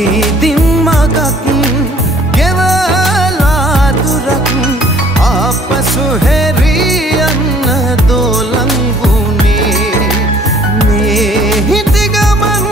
ඉතින් මගක් ගෙවලා තුරක් ආපසු හැරියන්න දෝලන් වුණේ. මේ හිතිගමන්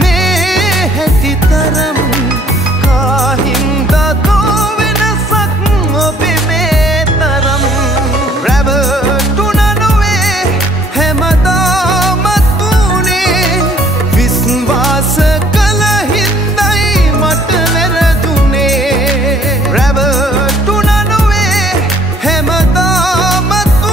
මේ හැටිතරම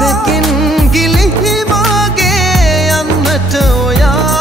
දෙකින් ගිලිහි මාගේ යන්නට ඔයා